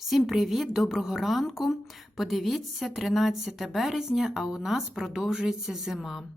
Всім привіт, доброго ранку. Подивіться, 13 березня, а у нас продовжується зима.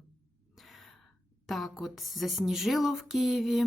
Так, от засніжило в Києві,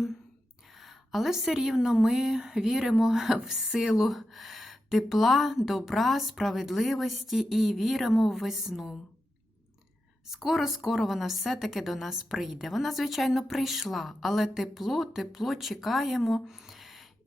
але все рівно ми віримо в силу тепла, добра, справедливості і віримо в весну. Скоро-скоро вона все-таки до нас прийде. Вона, звичайно, прийшла, але тепло, тепло чекаємо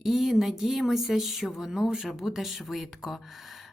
і надіємося, що воно вже буде швидко.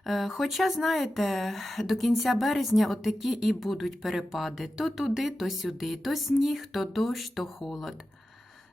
Е, Хоча, знаєте, до кінця березня отакі і будуть перепади: то туди, то сюди, то сніг, то дощ, то холод.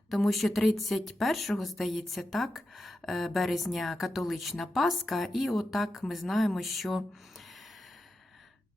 Тому що 31-го, здається, так, е, березня католична Пасха, і отак ми знаємо, що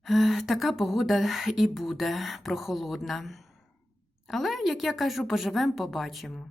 е, така погода і буде прохолодна. Але, як я кажу, поживемо, побачимо.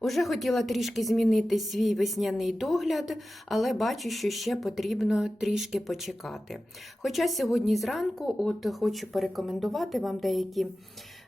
Уже хотіла трішки змінити свій весняний догляд, але бачу, що ще потрібно трішки почекати. Хоча сьогодні зранку от хочу порекомендувати вам деякі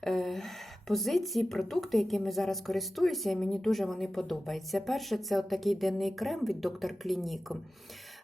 е, позиції, продукти, якими зараз користуюся, і мені дуже вони подобаються. Перше, це от такий денний крем від доктор Клінік.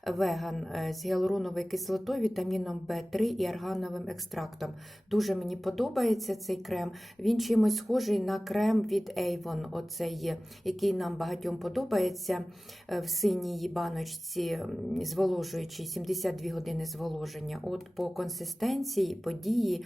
Веган е, з гіалуроновою кислотою, вітаміном В3 і аргановим екстрактом. Дуже мені подобається цей крем. Він чимось схожий на крем від Avon, оцей, який нам багатьом подобається е, в синій баночці, зволожуючий 72 години зволоження. От По консистенції, по дії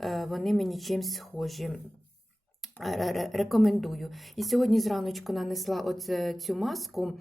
е, вони мені чимось схожі. Рекомендую. І сьогодні зраночку нанесла оце, цю маску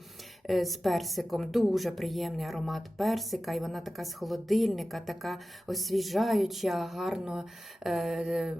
з персиком. Дуже приємний аромат персика, і вона така з холодильника, така освіжаюча, гарно е,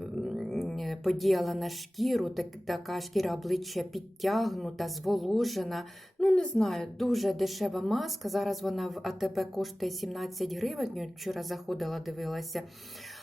подіяла на шкіру, так, така шкіра обличчя підтягнута, зволожена. Ну, не знаю, дуже дешева маска. Зараз вона в АТП коштує 17 гривень. Вчора заходила, дивилася.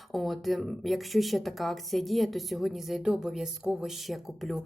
От, Якщо ще така акція діє, то сьогодні зайду обов'язково ще куплю.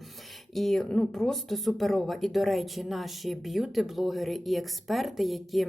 І ну, просто суперова. І, до речі, наші б'юти-блогери і експерти, які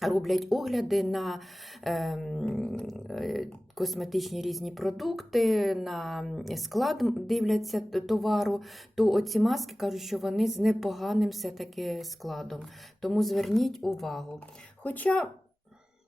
роблять огляди на е, косметичні різні продукти, на склад дивляться товару, то оці маски кажуть, що вони з непоганим все-таки складом. Тому зверніть увагу. Хоча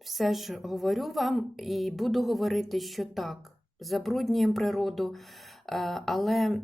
все ж говорю вам і буду говорити, що так, забруднюємо природу, е, але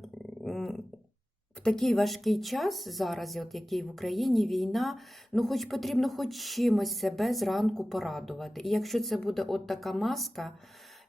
в такий важкий час, зараз, от який в Україні війна, ну хоч потрібно хоч чимось себе зранку порадувати. І якщо це буде от така маска,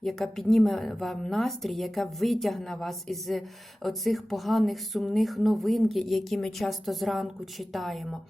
яка підніме вам настрій, яка витягне вас із оцих поганих сумних новин, які ми часто зранку читаємо,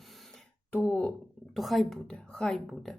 то, то хай буде, хай буде.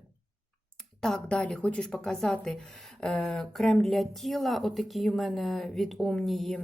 Так, далі хочу показати е, крем для тіла, отакий у мене від Омнії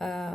е,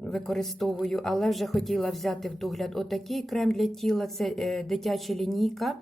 використовую, але вже хотіла взяти в догляд отакий крем для тіла це е, дитяча лінійка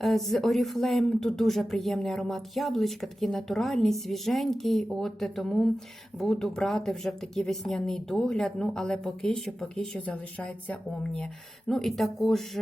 з Oriflame. Тут дуже приємний аромат яблучка, такий натуральний, свіженький. от Тому буду брати вже в такий весняний догляд, ну, але поки що поки що залишається Омнія. Ну і також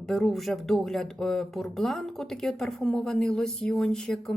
беру вже в догляд е, пурбланку, такий от парфумований лосьйончик,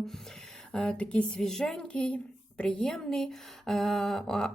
е, такий свіженький, приємний. Е,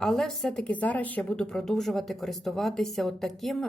але все-таки зараз ще буду продовжувати користуватися от таким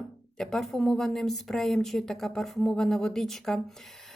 парфумованим спреєм, чи така парфумована водичка.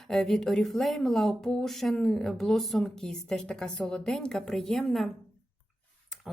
Від Oriflame Lao Potion Blossom Kiss. Теж така солоденька, приємна.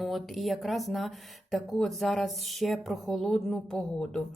От, І якраз на таку от зараз ще прохолодну погоду.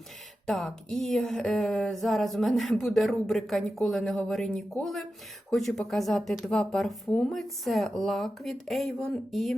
Так, і е, зараз у мене буде рубрика Ніколи не говори ніколи. Хочу показати два парфуми: це лак від Avon і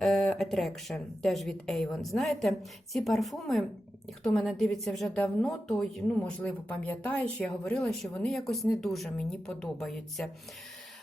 е, Attraction, теж від Avon. Знаєте, ці парфуми. Хто мене дивиться вже давно, то ну, можливо пам'ятає, що я говорила, що вони якось не дуже мені подобаються.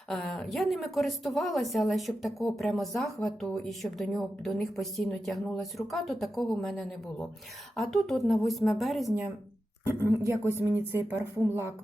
Е, я ними користувалася, але щоб такого прямо захвату і щоб до нього, до них постійно тягнулась рука, то такого в мене не було. А тут, от на 8 березня, якось мені цей парфум лак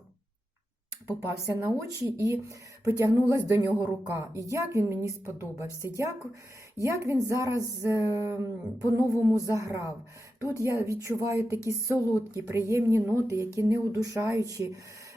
попався на очі і потягнулася до нього рука. І як він мені сподобався, як як він зараз е, по-новому заграв. Тут я відчуваю такі солодкі, приємні ноти, які не удушаючі.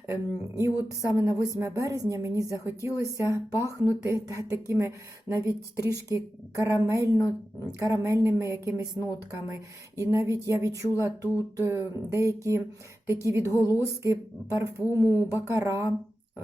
Ем, І от саме на 8 березня мені захотілося пахнути та такими навіть трішки карамельно, карамельними якимись нотками. І навіть я відчула тут е, деякі такі відголоски парфуму бакара. Е,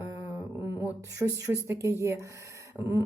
От, щось, щось таке є.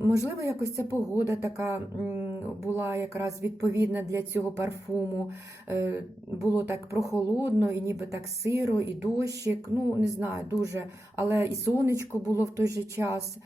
Можливо, якось ця погода така була якраз відповідна для цього парфуму. Е, Було так прохолодно, і ніби так сиро, і дощик. Ну, не знаю, дуже. Але і сонечко було в той же час.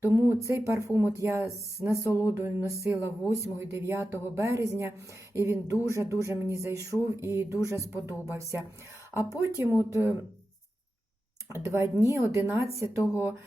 Тому цей парфум от я з насолодою носила 8 і 9 березня, і він дуже-дуже мені зайшов і дуже сподобався. А потім, от е, два дні 11-го, е,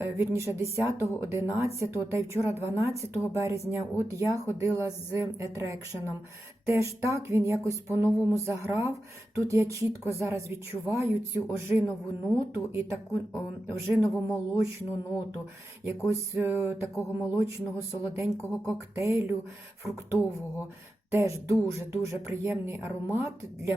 вірніше 10-го, 11-го та й вчора 12 березня, от я ходила з етрекшеном. Теж так він якось по-новому заграв. Тут я чітко зараз відчуваю цю ожинову ноту і таку о, ожиново-молочну ноту, якогось е, такого молочного солоденького коктейлю фруктового. Теж дуже-дуже приємний аромат для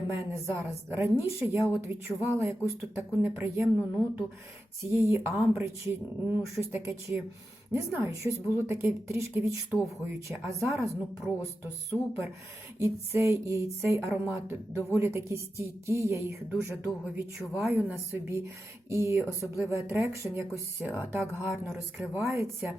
мене зараз. Раніше я от відчувала якусь тут таку неприємну ноту цієї амбри, чи ну, щось таке, чи не знаю, щось було таке трішки відштовхуюче. А зараз ну просто супер. І цей, і цей аромат доволі такі стійкі, я їх дуже довго відчуваю на собі. І особливо атрекшн якось так гарно розкривається.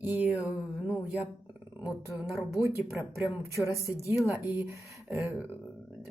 І ну, я от на роботі прямо вчора сиділа і е,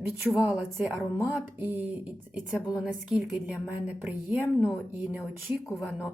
відчувала цей аромат, і, і, це було наскільки для мене приємно і неочікувано.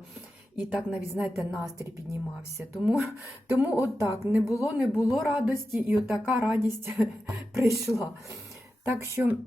І так навіть, знаєте, настрій піднімався. Тому, тому от так, не було, не було радості, і от така радість прийшла. Так що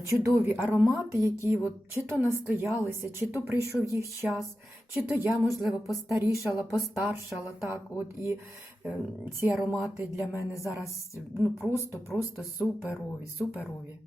чудові аромати, які от, чи то настоялися, чи то прийшов їх час, чи то я, можливо, постарішала, постаршала. так, от, І е, ці аромати для мене зараз ну, просто, просто суперові, суперові.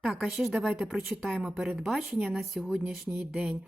Так, а ще ж давайте прочитаємо передбачення на сьогоднішній день.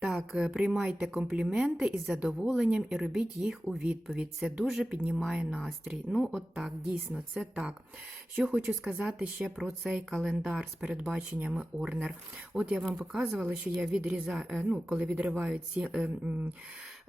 Так, е, приймайте компліменти із задоволенням і робіть їх у відповідь. Це дуже піднімає настрій. Ну, от так, дійсно, це так. Що хочу сказати ще про цей календар з передбаченнями Орнер. От я вам показувала, що я відрізаю, е, ну, коли відриваю ці е,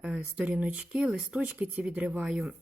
е, сторіночки, листочки ці відриваю.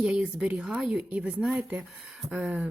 Я їх зберігаю, і ви знаєте, е,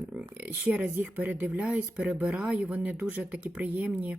ще раз їх передивляюсь, перебираю. Вони дуже такі приємні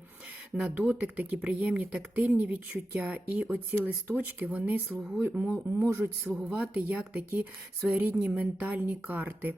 на дотик, такі приємні тактильні відчуття. І оці листочки вони слугу, можуть слугувати як такі своєрідні ментальні карти.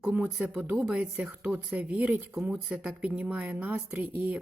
Кому це подобається, хто це вірить, кому це так піднімає настрій і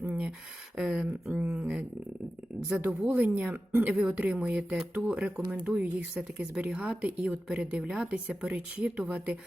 е, задоволення ви отримуєте, то рекомендую їх все-таки зберігати і от передивлятися, перечитувати.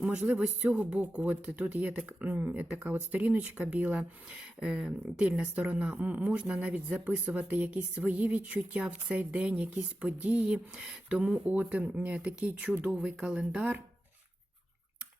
Можливо, з цього боку, от тут є так, така от сторіночка біла, е, тильна сторона, можна навіть записувати якісь свої відчуття в цей день, якісь події. Тому от такий чудовий календар.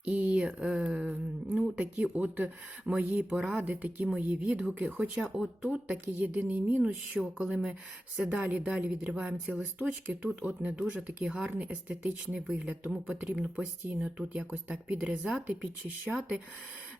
І е, ну, такі от мої поради, такі мої відгуки. Хоча от тут такий єдиний мінус, що коли ми все далі далі відриваємо ці листочки, тут от не дуже такий гарний естетичний вигляд. Тому потрібно постійно тут якось так підрізати, підчищати.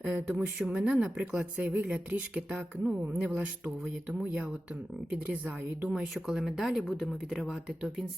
Е, тому що мене, наприклад, цей вигляд трішки так ну, не влаштовує, тому я от підрізаю. І думаю, що коли ми далі будемо відривати, то він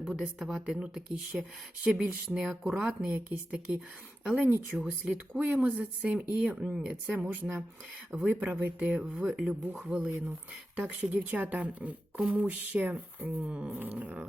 буде ставати ну, такий ще, ще більш неакуратний, якийсь такий. Але нічого, слідкуємо за цим, і це можна виправити в любу хвилину. Так що, дівчата, кому ще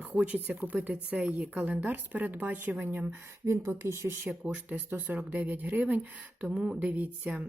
хочеться купити цей календар з передбачуванням, він поки що ще коштує 149 гривень. Тому дивіться,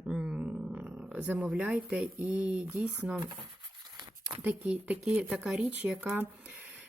замовляйте і дійсно такі, такі, така річ, яка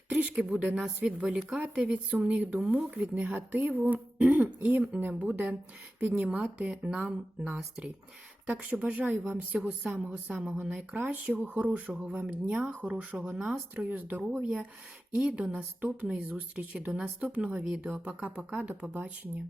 трішки буде нас відволікати від сумних думок, від негативу і не буде піднімати нам настрій. Так що бажаю вам всього самого-самого найкращого, хорошого вам дня, хорошого настрою, здоров'я і до наступної зустрічі, до наступного відео. Пока-пока, до побачення.